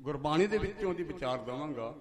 ਗੁਰਬਾਣੀ ਦੇ ਵਿੱਚੋਂ ਦੀ ਵਿਚਾਰ ਦਵਾਂਗਾ।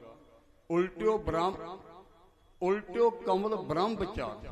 ਉਲਟਿਓ ਬ੍ਰਹਮ, ਉਲਟਿਓ ਕਮਲ ਬ੍ਰਹਮ ਵਿਚਾਰ।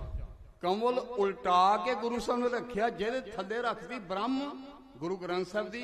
ਕਮਲ ਉਲਟਾ ਕੇ ਗੁਰੂ ਸਾਹਿਬ ਨੇ ਰੱਖਿਆ, ਜਿਹਦੇ ਥੱਲੇ ਰੱਖਦੀ ਬ੍ਰਹਮ, ਗੁਰੂ ਗ੍ਰੰਥ ਸਾਹਿਬ ਦੀ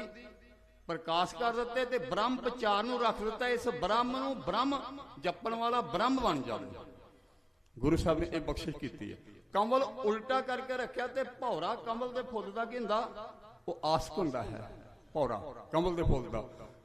ਪ੍ਰਕਾਸ਼ ਕਰ ਦਿੱਤੇ ਤੇ ਬ੍ਰਹਮ ਵਿਚਾਰ ਨੂੰ ਰੱਖ ਦਿੱਤਾ। ਇਸ ਬ੍ਰਹਮ ਨੂੰ ਬ੍ਰਹਮ ਜਪਣ ਵਾਲਾ ਬ੍ਰਹਮ ਬਣ ਜਾਵੇ ਗੁਰੂ ਸਾਹਿਬ ਨੇ ਇਹ ਬਖਸ਼ਿਸ਼ ਕੀਤੀ ਹੈ। ਕਮਲ ਉਲਟਾ ਕਰਕੇ ਰੱਖਿਆ ਤੇ ਭੌਰਾ ਕਮਲ ਦੇ ਫੁੱਲ ਦਾ ਕੀ ਹੁੰਦਾ? ਉਹ ਆਸਕ ਹੁੰਦਾ ਹੈ। ਭੌਰਾ ਕਮਲ ਦੇ ਫੁੱਲ ਦਾ।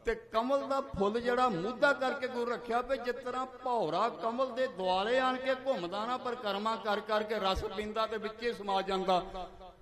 ਤੇ ਕਮਲ ਦਾ ਫੁੱਲ ਜਿਹੜਾ ਮੁੱਦਾ ਕਰਕੇ ਗੁਰੂ ਰੱਖਿਆ ਵੀ, ਜਿਸ ਤਰ੍ਹਾਂ ਭੌਰਾ ਕਮਲ ਦੇ ਦੁਆਲੇ ਆਣ ਕੇ ਘੁੰਮਦਾ ਨਾ ਪਰਕਰਮਾ ਕਰ ਕਰਕੇ ਰਸ ਪੀਂਦਾ ਤੇ ਵਿੱਚੇ ਸਮਾ ਜਾਂਦਾ।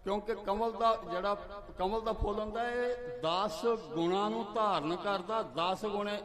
ਕਿਉਂਕਿ ਕਮਲ ਦਾ ਜਿਹੜਾ ਕਮਲ ਦਾ ਫੁੱਲ ਹੁੰਦਾ, ਇਹ 10 ਗੁਣਾਂ ਨੂੰ ਧਾਰਨ ਕਰਦਾ 10 ਗੁਣੇ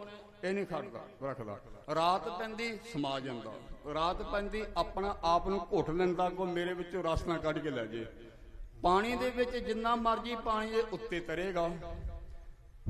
ਇਹ ਨਹੀਂ ਖੜਦਾ, ਰੱਖਦਾ। ਰਾਤ ਪੈਂਦੀ, ਸਮਾ ਜਾਂਦਾ। ਰਾਤ ਪੈਂਦੀ, ਆਪਣਾ ਆਪ ਨੂੰ ਘੁੱਟ ਲੈਂਦਾ, ਕੋ ਮੇਰੇ ਵਿੱਚੋਂ ਰਸ ਨਾ ਕੱਢ ਕੇ ਲੈ ਜੇ। ਪਾਣੀ ਦੇ ਵਿੱਚ ਜਿੰਨਾ ਮਰਜ਼ੀ ਪਾਣੀ ਦੇ ਉੱਤੇ ਤਰੇਗਾ।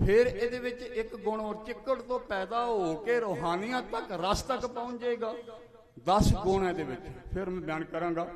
ਫਿਰ ਇਹਦੇ ਵਿੱਚ ਇੱਕ ਗੁਣ ਹੋਰ ਚਿੱਕੜ ਤੋਂ ਪੈਦਾ ਹੋ ਕੇ ਰੋਹਾਨੀਅਤ ਤੱਕ ਰਸ ਤੱਕ ਪਹੁੰਚ ਜਾਏਗਾ। 10 ਗੁਣ ਇਹਦੇ ਵਿੱਚ। ਫਿਰ ਮੈਂ ਬਿਆਨ ਕਰਾਂਗਾ।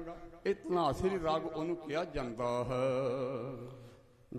ਇਹ ਤਨਾਸਰੀ ਰਾਗ ਉਹਨੂੰ ਕਿਹਾ ਜਾਂਦਾ ਹੈ।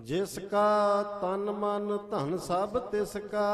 ਜਿਸ ਕਾ ਤਨ ਮਨ ਧਨ ਸਭ ਤਿਸ ਕਾ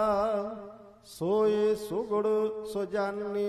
ਸੋਏ ਸੁਗੜ ਸੁਜਾਨੀ।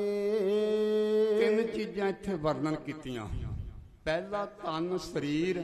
ਤਿੰਨ ਚੀਜ਼ਾਂ ਇੱਥੇ ਵਰਣਨ ਕੀਤੀਆਂ। ਪਹਿਲਾ ਤਨ ਸਰੀਰ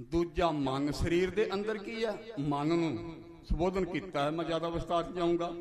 ਦੂਜਾ ਮਨ ਸਰੀਰ ਦੇ ਅੰਦਰ ਕੀ ਹੈ ਮਨ ਨੂੰ। ਸੰਬੋਧਨ ਕੀਤਾ ਹੈ, ਮੈਂ ਜ਼ਿਆਦਾ ਵਿਸਤਾਰ ਚ ਜਾਊਂਗਾ।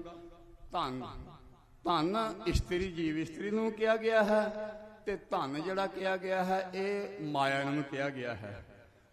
ਧਨ ਧਨ ਇਸਤਰੀ ਜੀਵ ਇਸਤਰੀ ਨੂੰ ਕਿਹਾ ਗਿਆ ਹੈ ਤੇ ਧਨ ਜਿਹੜਾ ਕਿਹਾ ਗਿਆ ਹੈ, ਇਹ ਮਾਇਆ ਨੂੰ ਕਿਹਾ ਗਿਆ ਹੈ।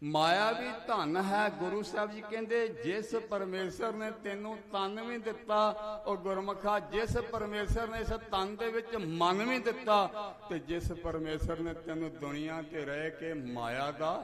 ਮਾਇਆ ਵੀ ਧਨ ਹੈ, ਗੁਰੂ ਸਾਹਿਬ ਜੀ ਕਹਿੰਦੇ, ਜਿਸ ਪਰਮੇਸ਼ਰ ਨੇ ਤੈਨੂੰ ਤਨ ਵੀ ਦਿੱਤਾ, ਉਹ ਗੁਰਮਖਾ ਜਿਸ ਪਰਮੇਸ਼ਰ ਨੇ ਇਸ ਤਨ ਦੇ ਵਿੱਚ ਮਨ ਵੀ ਦਿੱਤਾ, ਤੇ ਜਿਸ ਪਰਮੇਸ਼ਰ ਨੇ ਤੈਨੂੰ ਦੁਨੀਆ ਤੇ ਰਹਿ ਕੇ ਮਾਇਆ ਦਾ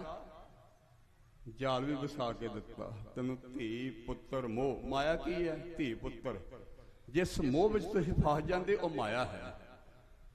ਜਾਲ ਵੀ ਵਸਾ ਕੇ ਦਿੱਤਾ। ਤੈਨੂੰ ਧੀ ਪੁੱਤਰ ਮੋਹ। ਮਾਇਆ ਕੀ ਹੈ? ਧੀ ਪੁੱਤਰ। ਜਿਸ ਮੋਹ ਵਿੱਚ ਤੁਸੀਂ ਫਸ ਜਾਂਦੇ, ਉਹ ਮਾਇਆ ਹੈ।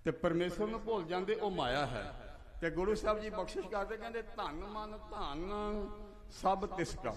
ਤੇ ਪਰਮੇਸ਼ਰ ਨੂੰ ਭੁੱਲ ਜਾਂਦੇ, ਉਹ ਮਾਇਆ ਹੈ। ਤੇ ਗੁਰੂ ਸਾਹਿਬ ਜੀ ਬਖਸ਼ਿਸ਼ ਕਰਦੇ, ਕਹਿੰਦੇ, ਧੰਨ ਮਨ, ਧਨ ਸਭ ਤਿਸ ਕਾ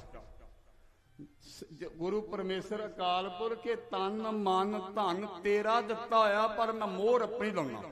ਗੁਰੂ ਪਰਮੇਸ਼ਰ ਅਕਾਲ ਪੁਰਖ ਕੇ ਤਨ ਮਨ, ਧਨ ਤੇਰਾ ਦਿੱਤਾ ਹੋਇਆ, ਪਰ ਮੈਂ ਮੋਹਰ ਆਪਣੀ ਲਾਉਣਾ।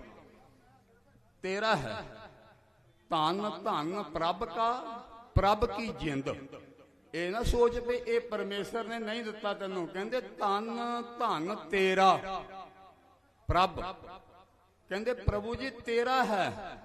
ਤੇਰਾ ਹੈ। ਧਨ ਧਨ ਪ੍ਰਭ ਕਾ ਪ੍ਰਭ ਕੀ ਜਿੰਦ? ਇਹ ਨਾ ਸੋਚ ਵੀ ਇਹ ਪਰਮੇਸ਼ਰ ਨੇ ਨਹੀਂ ਦਿੱਤਾ ਤੈਨੂੰ। ਕਹਿੰਦੇ ਤਨ ਧਨ ਤੇਰਾ। ਪ੍ਰਭ, ਕਹਿੰਦੇ, ਪ੍ਰਭੂ ਜੀ, ਤੇਰਾ ਹੈ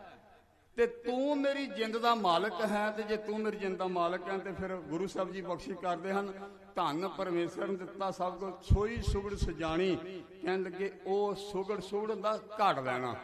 ਤੇ ਤੂੰ ਮੇਰੀ ਜਿੰਦ ਦਾ ਮਾਲਕ ਹੈ ਤੇ ਜੇ ਤੂੰ ਮੇਰੀ ਜਿੰਦ ਦਾ ਮਾਲਕ ਹੈ ਤੇ ਫਿਰ ਗੁਰੂ ਸਾਹਿਬ ਜੀ ਬਖਸ਼ਿਸ਼ ਕਰਦੇ ਹਨ। ਧੰਨ ਪਰਮੇਸ਼ਰ ਨੇ ਦਿੱਤਾ ਸਭ ਕੁਝ ਸੋਈ ਸੁਗੜ ਸਜਾਣੀ। ਕਹਿਣ ਲੱਗੇ, ਉਹ ਸੁਗੜ ਸੁਗੜ ਦਾ ਘੜ ਲੈਣਾ।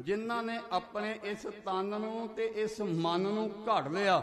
ਜਿਨ੍ਹਾਂ ਨੇ ਆਪਣੇ ਇਸ ਤਨ ਨੂੰ ਤੇ ਇਸ ਮਨ ਨੂੰ ਘੜ ਲਿਆ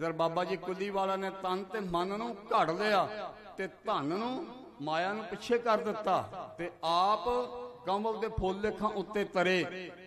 ਜਦ ਬਾਬਾ ਜੀ ਕੁੱਲੀ ਵਾਲਾ ਨੇ ਤਨ ਤੇ ਮਨ ਨੂੰ ਘੜ ਲਿਆ ਤੇ ਧਨ ਨੂੰ ਮਾਇਆ ਨੂੰ ਪਿੱਛੇ ਕਰ ਦਿੱਤਾ ਤੇ ਆਪ ਕਮਲ ਦੇ ਫੁੱਲ ਲੇਖਾਂ ਉੱਤੇ ਤਰੇ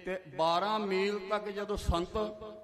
ਤੇ 12 ਮੀਲ ਤੱਕ ਜਦੋਂ ਸੰਤ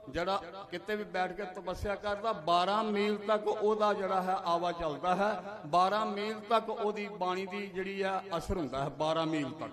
ਜਿਹੜਾ ਕਿਤੇ ਵੀ ਬੈਠ ਕੇ ਤਪੱਸਿਆ ਕਰਦਾ 12 ਮੀਲ ਤੱਕ ਉਹਦਾ ਜਿਹੜਾ ਹੈ ਆਵਾ ਚੱਲਦਾ ਹੈ 12 ਮੀਲ ਤੱਕ ਉਹਦੀ ਬਾਣੀ ਦੀ ਜਿਹੜੀ ਹੈ ਅਸਰ ਹੁੰਦਾ ਹੈ 12 ਮੀਲ ਤੱਕ।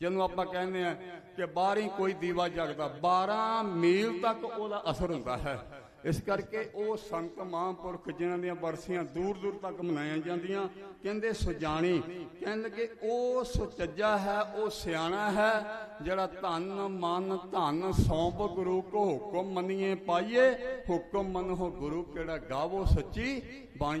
ਜਿਹਨੂੰ ਆਪਾਂ ਕਹਿੰਦੇ ਆ ਕਿ ਬਾਹਰ ਹੀ ਕੋਈ ਦੀਵਾ ਜਗਦਾ 12 ਮੀਲ ਤੱਕ ਉਹਦਾ ਅਸਰ ਹੁੰਦਾ ਹੈ। ਇਸ ਕਰਕੇ ਉਹ ਸੰਤ ਮਹਾਂਪੁਰਖ ਜਿਨ੍ਹਾਂ ਦੀਆਂ ਬਰਸੀਆਂ ਦੂਰ ਦੂਰ ਤੱਕ ਮਨਾਈਆਂ ਜਾਂਦੀਆਂ, ਕਹਿੰਦੇ ਸੁਜਾਣੀ, ਕਹਿਣ ਲੱਗੇ, ਉਹ ਸੁਚੱਜਾ ਹੈ, ਉਹ ਸਿਆਣਾ ਹੈ, ਜਿਹੜਾ ਧਨ ਮਨ ਧਨ ਸੌਂਪ ਗੁਰੂ ਕੋ ਹੁਕਮ ਮੰਨੀਏ ਪਾਈਏ, ਹੁਕਮ ਮੰਨੋ ਗੁਰੂ ਕਿਹੜਾ ਗਾਵੋ ਸੱਚੀ, ਬਾਣੀ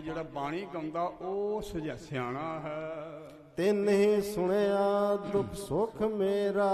ਜਿਹੜਾ ਬਾਣੀ ਗਾਉਂਦਾ, ਉਹ ਸੁਜਾ ਸਿਆਣਾ ਹੈ। ਤੈਨੇ ਸੁਣਿਆ, ਦੁੱਖ ਸੁਖ ਮੇਰਾ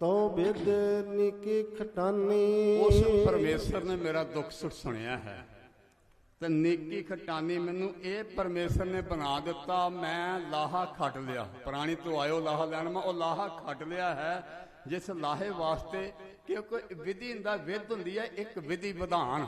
ਤੋ ਬਿਦ ਨਿਕੀ ਖਟਾਨੀ। ਉਸ ਪਰਮੇਸ਼ਰ ਨੇ ਮੇਰਾ ਦੁੱਖ ਸੁੱਖ ਸੁਣਿਆ ਹੈ। ਤੇ ਨੇਕੀ ਖਟਾਨੀ ਮੈਨੂੰ ਇਹ ਪਰਮੇਸ਼ਰ ਨੇ ਬਣਾ ਦਿੱਤਾ, ਮੈਂ ਲਾਹਾ ਖੱਟ ਲਿਆ। ਪ੍ਰਾਣੀ, ਤੋਂ ਆਇਓ ਲਾਹਾ ਲੈਣ, ਮੈਂ ਉਹ ਲਾਹਾ ਖੱਟ ਲਿਆ ਹੈ, ਜਿਸ ਲਾਹੇ ਵਾਸਤੇ ਕਿਉਂਕਿ ਵਿਧੀ ਦਾ ਵਿਧ ਹੁੰਦੀ ਹੈ, ਇੱਕ ਵਿਧੀ ਵਿਧਾਨ।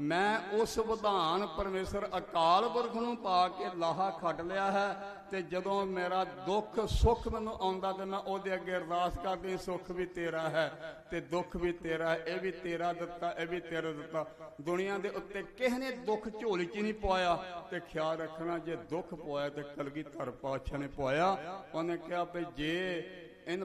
ਮੈਂ ਉਸ ਵਿਧਾਨ ਪਰਮੇਸ਼ਰ ਅਕਾਲ ਪੁਰਖ ਨੂੰ ਪਾ ਕੇ ਲਾਹਾ ਖੱਟ ਲਿਆ ਹੈ ਤੇ ਜਦੋਂ ਮੇਰਾ ਦੁੱਖ ਸੁੱਖ ਮੈਨੂੰ ਆਉਂਦਾ ਤੇ ਮੈਂ ਉਹਦੇ ਅੱਗੇ ਅਰਦਾਸ ਕਰਦੀ, ਸੁੱਖ ਵੀ ਤੇਰਾ ਹੈ ਤੇ ਦੁੱਖ ਵੀ ਤੇਰਾ ਹੈ, ਇਹ ਵੀ ਤੇਰਾ ਦਿੱਤਾ, ਇਹ ਵੀ ਤੇਰਾ ਦਿੱਤਾ। ਦੁਨੀਆ ਦੇ ਉੱਤੇ ਕਿਸੇ ਨੇ ਦੁੱਖ ਝੋਲੀ 'ਚ ਨਹੀਂ ਪਵਾਇਆ ਤੇ ਖਿਆਲ ਰੱਖਣਾ, ਜੇ ਦੁੱਖ ਪਵਾਇਆ ਤੇ ਕਲਗੀਧਰ ਪਾਤਸ਼ਾਹ ਨੇ ਪਵਾਇਆ। ਉਹਨੇ ਕਿਹਾ ਵੀ ਜੇ ਇਨ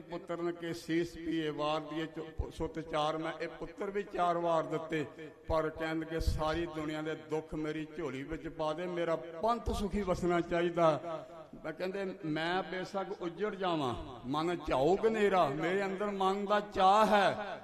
ਪੁੱਤਰਨ ਕੇ ਸੀਸ ਪੀਏ, ਵਾਰ ਦੀਏ ਸੁੱਤ ਚਾਰ। ਮੈਂ ਇਹ ਪੁੱਤਰ ਵੀ ਚਾਰ ਵਾਰ ਦਿੱਤੇ, ਪਰ ਕਹਿੰਦੇ ਕੇ ਸਾਰੀ ਦੁਨੀਆ ਦੇ ਦੁੱਖ ਮੇਰੀ ਝੋਲੀ ਵਿੱਚ ਪਾ ਦੇ, ਮੇਰਾ ਪੰਥ ਸੁਖੀ ਵਸਣਾ ਚਾਹੀਦਾ। ਮੈਂ ਕਹਿੰਦੇ, ਮੈਂ ਬੇਸ਼ੱਕ ਉੱਜੜ ਜਾਵਾਂ, ਮਨ ਝਾਉ ਗਨੇਰਾ, ਮੇਰੇ ਅੰਦਰ ਮਨ ਦਾ ਚਾਹ ਹੈ।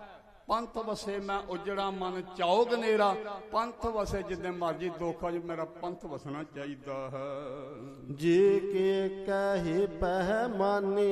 ਪੰਥ ਵਸੇ ਮੈਂ ਉਜੜਾ ਮਨ ਚਾਉ ਗਨੇਰਾ ਪੰਥ ਵਸੇ ਜਿੰਨੇ ਮਰਜ਼ੀ ਦੋਖਾਂ 'ਚ ਮੇਰਾ ਪੰਥ ਵਸਣਾ ਚਾਹੀਦਾ ਹੈ। ਜੇ ਕੇ ਕਹੇ ਪਹਿਮਾਨੀ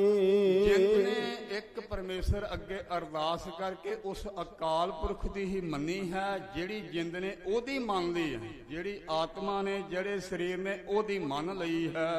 ਜਿਤਨੇ ਇੱਕ ਪਰਮੇਸ਼ਰ ਅੱਗੇ ਅਰਦਾਸ ਕਰਕੇ ਉਸ ਅਕਾਲ ਪੁਰਖ ਦੀ ਹੀ ਮੰਨੀ ਹੈ ਜਿਹੜੀ ਜਿੰਦ ਨੇ ਉਹਦੀ ਮੰਨ ਲਈ ਹੈ ਜਿਹੜੀ ਆਤਮਾ ਨੇ ਜਿਹੜੇ ਸਰੀਰ ਨੇ ਉਹਦੀ ਮੰਨ ਲਈ ਹੈ।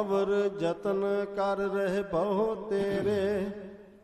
ਅਵਰ ਯਤਨ ਕਰ ਰਹੇ ਬਹੁ ਤੇਰੇ।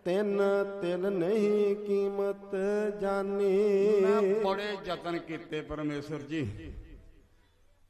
ਤਿੰਨ ਤਿਲ ਨਹੀਂ ਕੀਮਤ ਜਾਣੀ। ਮੈਂ ਬੜੇ ਯਤਨ ਕੀਤੇ ਪਰਮੇਸ਼ਰ ਜੀ।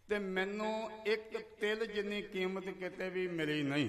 ਤੇ ਮੈਨੂੰ ਇੱਕ ਤਿਲ ਜਿੰਨੀ ਕੀਮਤ ਕਿਤੇ ਵੀ ਮਿਲੀ ਨਹੀਂ।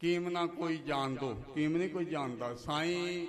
ਕੀਮ ਨਾ ਕੋਈ ਜਾਣ ਕੀਮ ਨਹੀਂ ਕੋਈ ਜਾਣਦਾ ਸਾਈਂ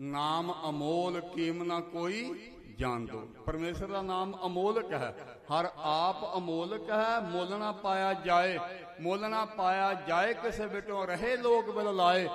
ਨਾਮ ਅਮੋਲ, ਕੀਮ ਨਾ ਕੋਈ ਜਾਣ ਦੋ। ਪਰਮੇਸ਼ਰ ਦਾ ਨਾਮ ਅਮੋਲਕ ਹੈ। ਹਰ ਆਪ ਅਮੋਲਕ ਹੈ, ਮੁੱਲ ਨਾ ਪਾਇਆ ਜਾਏ। ਮੁੱਲ ਨਾ ਪਾਇਆ ਜਾਏ, ਕਿਸੇ ਬਿਟੋ ਰਹੇ ਲੋਕ ਬਿਲ ਲਾਏ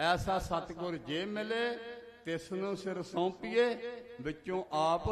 ਐਸਾ ਸਤਿਗੁਰ ਜੇ ਮਿਲੇ ਤਿਸ ਨੂੰ ਸਿਰ ਸੌਂਪੀਏ ਵਿੱਚੋਂ ਆਪ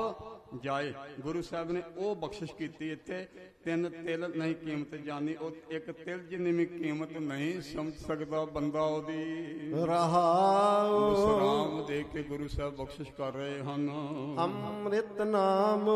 ਜਾਏ। ਗੁਰੂ ਸਾਹਿਬ ਨੇ ਉਹ ਬਖਸ਼ਿਸ਼ ਕੀਤੀ ਇੱਥੇ ਤਿੰਨ ਤਿਲ ਨਹੀਂ ਕੀਮਤ ਜਾਣੀ ਉਹ ਇੱਕ ਤਿਲ ਜਿੰਨੀ ਵੀ ਕੀਮਤ ਨਹੀਂ ਸਮਝ ਸਕਦਾ ਬੰਦਾ ਉਹਦੀ। ਰਹਾਉ। ਵਿਸਰਾਮ ਦੇ ਕੇ ਗੁਰੂ ਸਾਹਿਬ ਬਖਸ਼ਿਸ਼ ਕਰ ਰਹੇ ਹਨ। ਅੰਮ੍ਰਿਤ ਨਾਮ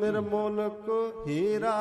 ਨਿਰਮੋਲਕ ਹੀਰਾ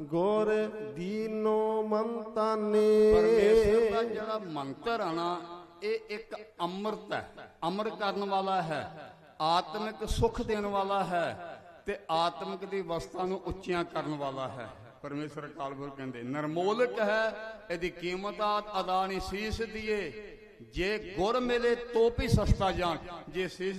ਗੋਰ ਦੀਨੋ ਮੰਤਾਨੇ ਪਰਮੇਸ਼ਰ ਦਾ ਜਿਹੜਾ ਮੰਤਰ ਆ ਨਾ ਇਹ ਇੱਕ ਅੰਮ੍ਰਿਤ ਹੈ। ਅਮਰ ਕਰਨ ਵਾਲਾ ਹੈ। ਆਤਮਿਕ ਸੁਖ ਦੇਣ ਵਾਲਾ ਹੈ ਤੇ ਆਤਮਿਕ ਦੀ ਅਵਸਥਾ ਨੂੰ ਉੱਚੀਆਂ ਕਰਨ ਵਾਲਾ ਹੈ। ਪਰਮੇਸ਼ਰ ਅਕਾਲ ਪੁਰਖ ਕਹਿੰਦੇ, ਨਰਮੋਲਕ ਹੈ, ਇਹਦੀ ਕੀਮਤ ਆ ਨਹੀਂ ਸੀਸ ਦੀਏ ਜੇ ਗੁਰ ਮਿਲੇ ਤੋ ਵੀ ਸਸਤਾ ਜਾਣ ਜੇ ਸੀਸ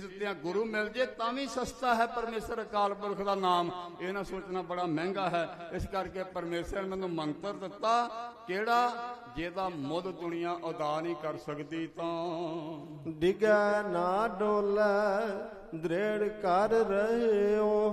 ਦਿੱਤਿਆਂ ਗੁਰੂ ਮਿਲ ਜੇ ਤਾਂ ਵੀ ਸਸਤਾ ਹੈ। ਪਰਮੇਸ਼ਰ ਅਕਾਲ ਪੁਰਖ ਦਾ ਨਾਮ। ਇਹ ਨਾ ਸੋਚਣਾ ਬੜਾ ਮਹਿੰਗਾ ਹੈ। ਇਸ ਕਰਕੇ ਪਰਮੇਸ਼ਰ ਮੈਨੂੰ ਮੰਤਰ ਦਿੱਤਾ ਕਿਹੜਾ? ਜਿਹਦਾ ਮੁੱਲ ਦੁਨੀਆ ਅਦਾ ਨਹੀਂ ਕਰ ਸਕਦੀ ਤਾਂ। ਡਿਗਾ ਨਾ ਡੋਲੇ ਦ੍ਰਿੜ ਕਰ ਰਹਿਓ।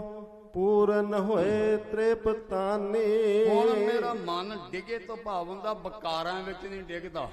ਪੂਰਨ ਹੋਏ ਤ੍ਰਿਪਤਾਨੀ। ਹੁਣ ਮੇਰਾ ਮਨ ਡਿਗੇ ਤੋਂ ਭਾਵ ਹੁੰਦਾ ਬਕਾਰਾਂ ਵਿੱਚ ਨਹੀਂ ਡਿੱਗਦਾ।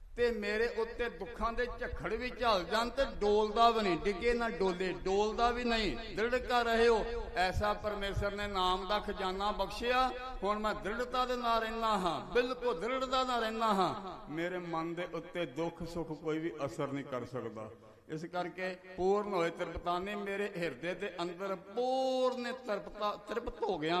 ਤੇ ਮੇਰੇ ਉੱਤੇ ਦੁੱਖਾਂ ਦੇ ਝੱਖੜ ਵੀ ਝਲ ਜਾਣ ਤੇ ਡੋਲਦਾ ਵੀ ਨਹੀਂ। ਡਿੱਗੇ ਨਾ ਡੋਲੇ, ਡੋਲਦਾ ਵੀ ਨਹੀਂ। ਦ੍ਰਿੜਕਾ ਰਹਿਓ। ਐਸਾ ਪਰਮੇਸ਼ਰ ਨੇ ਨਾਮ ਦਾ ਖਜ਼ਾਨਾ ਬਖਸ਼ਿਆ। ਹੁਣ ਮੈਂ ਦ੍ਰਿੜਤਾ ਦੇ ਨਾਲ ਰਹਿਣਾ ਹਾਂ। ਬਿਲਕੁਲ ਦ੍ਰਿੜਤਾ ਨਾਲ ਰਹਿਣਾ ਹਾਂ। ਮੇਰੇ ਮਨ ਦੇ ਉੱਤੇ ਦੁੱਖ ਸੁੱਖ ਕੋਈ ਵੀ ਅਸਰ ਨਹੀਂ ਕਰ ਸਕਦਾ। ਇਸ ਕਰਕੇ ਪੂਰਨ ਹੋਏ ਤ੍ਰਿਪਤਾਨੇ ਮੇਰੇ ਹਿਰਦੇ ਦੇ ਅੰਦਰ ਪੂਰਨ ਤ੍ਰਿਪਤਾ ਤ੍ਰਿਪਤ ਹੋ ਗਿਆ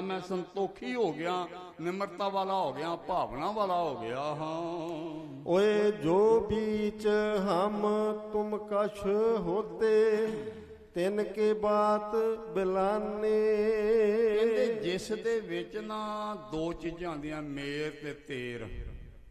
ਮੈਂ ਸੰਤੋਖੀ ਹੋ ਗਿਆ ਨਿਮਰਤਾ ਵਾਲਾ ਹੋ ਗਿਆ ਭਾਵਨਾ ਵਾਲਾ ਹੋ ਗਿਆ ਹਾਂ। ਓਏ ਜੋ ਬੀਚ ਹਮ ਤੁਮ ਕਛ ਹੋਤੇ ਤਿੰਨ ਕੇ ਬਾਤ ਬਿਲਾਨੇ। ਕਹਿੰਦੇ ਜਿਸ ਦੇ ਵਿੱਚ ਨਾ ਦੋ ਚੀਜ਼ਾਂ ਆਂਦੀਆਂ ਮੇਰ ਤੇ ਤੇਰ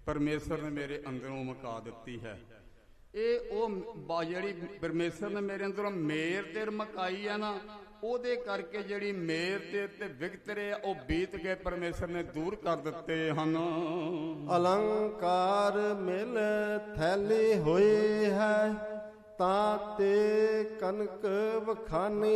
ਪਰਮੇਸ਼ਰ ਨੇ ਮੇਰੇ ਅੰਦਰੋਂ ਮਕਾ ਦਿੱਤੀ ਹੈ। ਇਹ ਉਹ ਜਿਹੜੀ ਪਰਮੇਸ਼ਰ ਨੇ ਮੇਰੇ ਅੰਦਰੋਂ ਮੇਰ ਤੇ ਮਕਾਈ ਆ ਨਾ ਉਹਦੇ ਕਰਕੇ ਜਿਹੜੀ ਮੇਰ ਤੇ ਤੇ ਵਿਗਤਰੇ ਉਹ ਬੀਤ ਗਏ ਪਰਮੇਸ਼ਰ ਨੇ ਦੂਰ ਕਰ ਦਿੱਤੇ ਹਨ। ਅਲੰਕਾਰ ਮਿਲ ਥੈਲੇ ਹੋਏ ਹੈ ਤਾਂ ਤੇ ਕਨਕ ਵਖਾਨੀ।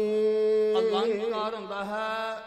ਅਲੰਕਾਰ ਹੁੰਦਾ ਹੈ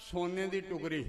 ਸੋਨੇ ਦੀ ਟੁਕਰੀ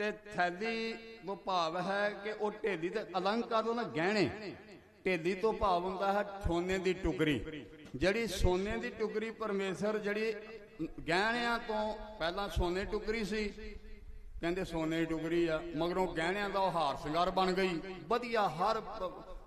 ਤੇ ਥੈਲੀ ਤੋਂ ਭਾਵ ਹੈ ਕਿ ਉਹ ਢੇਲੀ ਤੇ ਅਲੰਕਾਰ ਤੋਂ ਗਹਿਣੇ। ਢੇਲੀ ਤੋਂ ਭਾਵ ਹੁੰਦਾ ਹੈ ਸੋਨੇ ਦੀ ਟੁਕਰੀ ਜਿਹੜੀ ਸੋਨੇ ਦੀ ਟੁਕਰੀ ਪਰਮੇਸ਼ਰ ਜਿਹੜੀ ਗਹਿਣਿਆਂ ਤੋਂ ਪਹਿਲਾਂ ਸੋਨੇ ਟੁਕਰੀ ਸੀ, ਕਹਿੰਦੇ ਸੋਨੇ ਦੀ ਟੁਕਰੀ ਆ, ਮਗਰੋਂ ਗਹਿਣਿਆਂ ਦਾ ਉਹ ਹਾਰ ਸ਼ਿੰਗਾਰ ਬਣ ਗਈ। ਵਧੀਆ ਹਰ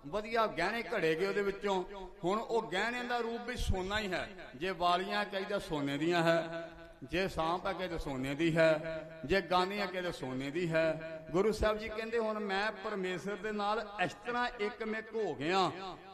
ਵਧੀਆ ਗਹਿਣੇ ਘੜੇ ਗਏ ਉਹਦੇ ਵਿੱਚੋਂ। ਹੁਣ ਉਹ ਗਹਿਣਿਆਂ ਦਾ ਰੂਪ ਵੀ ਸੋਨਾ ਹੀ ਹੈ। ਜੇ ਵਾਲੀਆਂ ਚਾਹੀਦਾ ਸੋਨੇ ਦੀਆਂ ਹੈ। ਜੇ ਸਾਂਪ ਅਗੇ ਤੇ ਸੋਨੇ ਦੀ ਹੈ, ਜੇ ਗਾਨੀ ਅਗੇ ਤੇ ਸੋਨੇ ਦੀ ਹੈ, ਗੁਰੂ ਸਾਹਿਬ ਜੀ ਕਹਿੰਦੇ ਹੁਣ ਮੈਂ ਪਰਮੇਸ਼ਰ ਦੇ ਨਾਲ ਇਸ ਤਰ੍ਹਾਂ ਇੱਕਮਿਕ ਹੋ ਗਿਆ,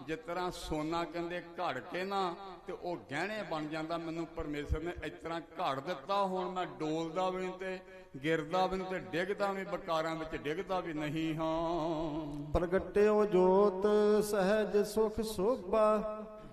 ਜਿਸ ਤਰ੍ਹਾਂ ਸੋਨਾ ਕਹਿੰਦੇ ਘੜ ਕੇ ਨਾ, ਤੇ ਉਹ ਗਹਿਣੇ ਬਣ ਜਾਂਦਾ, ਮੈਨੂੰ ਪਰਮੇਸ਼ਰ ਨੇ ਇਸ ਤਰ੍ਹਾਂ ਘੜ ਦਿੱਤਾ, ਹੁਣ ਮੈਂ ਡੋਲਦਾ ਵੀ ਤੇ ਗਿਰਦਾ ਵੀ ਤੇ ਡਿੱਗਦਾ ਵੀ ਬਕਾਰਾਂ ਵਿੱਚ ਡਿੱਗਦਾ ਵੀ ਨਹੀਂ ਹਾਂ। ਪ੍ਰਗਟਿਓ ਜੋਤ ਸਹਿਜ ਸੁਖ ਸੋਭਾ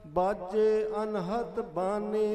ਬਾਜੇ ਅਨਹਤ ਬਾਣੇ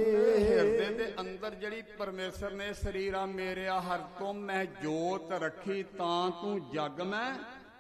ਹਿਰਦੇ ਦੇ ਅੰਦਰ ਜਿਹੜੀ ਪਰਮੇਸ਼ਰ ਨੇ ਸਰੀਰਾ ਮੇਰਿਆ, ਹਰ ਤੋਂ ਮੈਂ ਜੋਤ ਰੱਖੀ, ਤਾਂ ਤੂੰ ਜਗ ਮੈਂ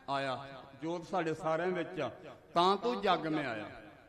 ਆਇਆ। ਜੋਤ ਸਾਡੇ ਸਾਰਿਆਂ ਵਿੱਚ ਆ, ਤਾਂ ਤੂੰ ਜਗ ਮੈਂ ਆਇਆ।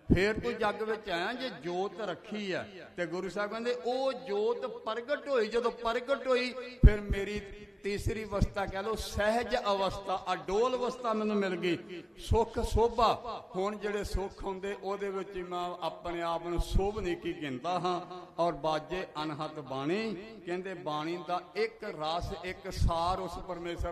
ਫੇਰ ਤੂੰ ਜੱਗ ਵਿੱਚ ਆਇਆ ਜੇ ਜੋਤ ਰੱਖੀ ਆ। ਤੇ ਗੁਰੂ ਸਾਹਿਬ ਕਹਿੰਦੇ, ਉਹ ਜੋਤ ਪ੍ਰਗਟ ਹੋਈ, ਜਦੋਂ ਪ੍ਰਗਟ ਹੋਈ, ਫਿਰ ਮੇਰੀ ਤੀਸਰੀ ਅਵਸਥਾ ਕਹਿ ਲਓ, ਸਹਿਜ ਅਵਸਥਾ, ਅਡੋਲ ਅਵਸਥਾ ਮੈਨੂੰ ਮਿਲ ਗਈ। ਸੁਖ ਸੋਭਾ। ਹੁਣ ਜਿਹੜੇ ਸੁੱਖ ਹੁੰਦੇ, ਉਹਦੇ ਵਿੱਚ ਮੈਂ ਆਪਣੇ ਆਪ ਨੂੰ ਸੋਭ ਕੀ ਗਿਣਦਾ ਹਾਂ। ਔਰ ਬਾਜੇ ਅਨਹਤ ਬਾਣੀ ਕਹਿੰਦੇ, ਬਾਣੀ ਦਾ ਇੱਕ ਰਸ, ਇੱਕ ਸਾਰ ਉਸ ਪਰਮੇਸ਼ਰ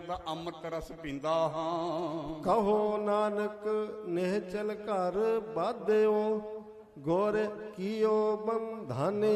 ਦਾ ਅੰਮ੍ਰਿਤ ਰਸ ਪੀਂਦਾ ਹਾਂ। ਕਹੋ ਨਾਨਕ, ਨਿਹਚਲ ਘਰ ਬਾਧਿਓ ਗੁਰ ਕੀਓ ਬੰਧਾਨੇ।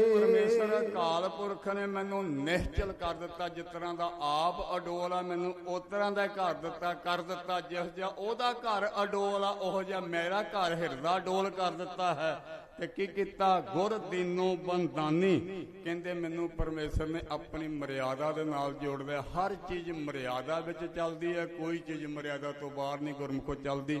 ਪਰਮੇਸ਼ਰ ਅਕਾਲ ਪੁਰਖ ਨੇ ਮੈਨੂੰ ਨਿਹਚਲ ਕਰ ਦਿੱਤਾ, ਜਿਸ ਤਰ੍ਹਾਂ ਦਾ ਆਪ ਅਡੋਲ ਆ, ਮੈਨੂੰ ਉਸ ਤਰ੍ਹਾਂ ਦਾ ਘਰ ਦਿੱਤਾ, ਕਰ ਦਿੱਤਾ, ਜਿਸ ਜਿਹਾ ਉਹਦਾ ਘਰ ਅਡੋਲ ਆ, ਉਹ ਜਿਹਾ ਮੇਰਾ ਘਰ ਹਿਰਦਾ ਅਡੋਲ ਕਰ ਦਿੱਤਾ ਹੈ। ਤੇ ਕੀ ਕੀਤਾ? ਗੁਰ ਦੀਨੋ ਬੰਦਾਨੀ। ਕਹਿੰਦੇ ਮੈਨੂੰ ਪਰਮੇਸ਼ਰ ਨੇ ਆਪਣੀ ਮਰਿਆਦਾ ਦੇ ਨਾਲ ਜੋੜ ਲਿਆ ਹਰ ਚੀਜ਼ ਮਰਿਆਦਾ ਵਿੱਚ ਚੱਲਦੀ ਹੈ। ਕੋਈ ਚੀਜ਼ ਮਰਿਆਦਾ ਤੋਂ ਬਾਹਰ ਨਹੀਂ, ਗੁਰਮੁਖੋ ਚੱਲਦੀ।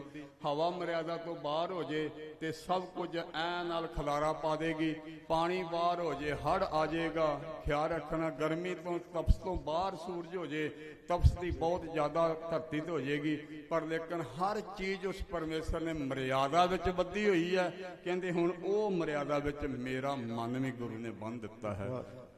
ਹਵਾ ਮਰਿਆਦਾ ਤੋਂ ਬਾਹਰ ਹੋ ਜੇ ਤੇ ਸਭ ਕੁਝ ਐ ਨਾਲ ਖਲਾਰਾ ਪਾ ਦੇਗੀ। ਪਾਣੀ ਬਾਹਰ ਹੋ ਜੇ ਹੜ ਆ ਜਾਏਗਾ ਖਿਆਲ ਰੱਖਣਾ, ਗਰਮੀ ਤੋਂ, ਤਪਸ ਤੋਂ ਬਾਹਰ ਸੂਰਜ ਹੋ ਜੇ, ਤਪਸ ਦੀ ਬਹੁਤ ਜ਼ਿਆਦਾ ਧਰਤੀ ਤੇ ਹੋ ਜਾਏਗੀ ਪਰ ਲੇਕਿਨ ਹਰ ਚੀਜ਼ ਉਸ ਪਰਮੇਸ਼ਰ ਨੇ ਮਰਿਆਦਾ ਵਿੱਚ ਬੱਧੀ ਹੋਈ ਹੈ। ਕਹਿੰਦੇ ਹੁਣ ਉਹ ਮਰਿਆਦਾ ਵਿੱਚ ਮੇਰਾ ਮਨ ਵੀ ਗੁਰੂ ਨੇ ਬੰਨ ਦਿੱਤਾ ਹੈ।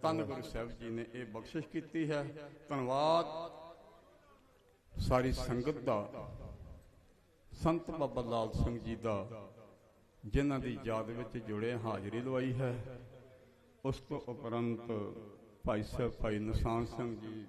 ਧੰਨ ਗੁਰੂ ਸਾਹਿਬ ਜੀ ਨੇ ਇਹ ਬਖਸ਼ਿਸ਼ ਕੀਤੀ ਹੈ। ਧੰਨਵਾਦ। ਸਾਰੀ ਸੰਗਤ ਦਾ ਸੰਤ ਬਾਬਾ ਲਾਲ ਸਿੰਘ ਜੀ ਦਾ ਜਿਨ੍ਹਾਂ ਦੀ ਯਾਦ ਵਿੱਚ ਜੁੜੇ ਹਾਜ਼ਰੀ ਲਵਾਈ ਹੈ। ਉਸ ਤੋਂ ਉਪਰੰਤ ਭਾਈ ਸਾਹਿਬ ਭਾਈ ਨਿਸ਼ਾਨ ਸਿੰਘ ਜੀ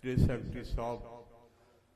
ਸ੍ਰੀ ਸੈਕਟਰੀ ਸਾਹਿਬ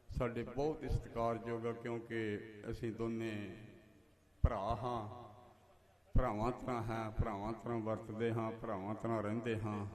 ਸਾਡੇ ਬਹੁਤ ਹੀ ਸਤਿਕਾਰਯੋਗ ਆ ਕਿਉਂਕਿ ਅਸੀਂ ਦੋਨੇ ਭਰਾ ਹਾਂ। ਭਰਾਵਾਂ ਤਰ੍ਹਾਂ ਹੈ, ਭਰਾਵਾਂ ਤਰ੍ਹਾਂ ਵਰਤਦੇ ਹਾਂ, ਭਰਾਵਾਂ ਤਰ੍ਹਾਂ ਰਹਿੰਦੇ ਹਾਂ।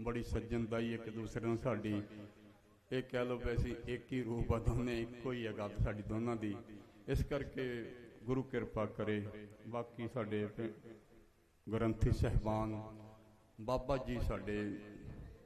ਬੜੀ ਸੱਜਣਦਾਈ ਇੱਕ ਦੂਸਰੇ ਨਾਲ ਸਾਡੀ, ਇਹ ਕਹਿ ਲਓ ਵੀ ਅਸੀਂ ਇੱਕ ਹੀ ਰੂਪ ਆ ਦੋਨੇ, ਇੱਕੋ ਹੀ ਹੈ ਗੱਲ ਸਾਡੀ ਦੋਨਾਂ ਦੀ। ਇਸ ਕਰਕੇ ਗੁਰੂ ਕਿਰਪਾ ਕਰੇ, ਬਾਕੀ ਸਾਡੇ ਗ੍ਰੰਥੀ ਸਹਿਬਾਨ, ਬਾਬਾ ਜੀ ਸਾਡੇ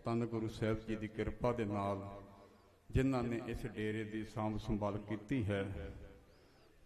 ਤਨ ਗੁਰੂ ਸਾਹਿਬ ਜੀ ਦੀ ਕਿਰਪਾ ਦੇ ਨਾਲ, ਜਿਨ੍ਹਾਂ ਨੇ ਇਸ ਡੇਰੇ ਦੀ ਸਾਂਭ ਸੰਭਾਲ ਕੀਤੀ ਹੈ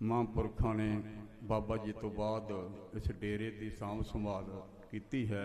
ਮਹਾਂਪੁਰਖਾਂ ਨੇ ਬਾਬਾ ਜੀ ਤੋਂ ਬਾਅਦ ਇਸ ਡੇਰੇ ਦੀ ਸਾਂਭ ਸੰਭਾਲ ਕੀਤੀ ਹੈ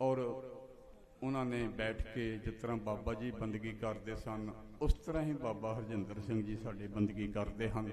ਔਰ ਉਹਨਾਂ ਨੇ ਬੈਠ ਕੇ ਜਿਸ ਤਰ੍ਹਾਂ ਬਾਬਾ ਜੀ ਬੰਦਗੀ ਕਰਦੇ ਸਨ, ਉਸ ਤਰ੍ਹਾਂ ਹੀ ਬਾਬਾ ਹਰਜਿੰਦਰ ਸਿੰਘ ਜੀ ਸਾਡੇ ਬੰਦਗੀ ਕਰਦੇ ਹਨ।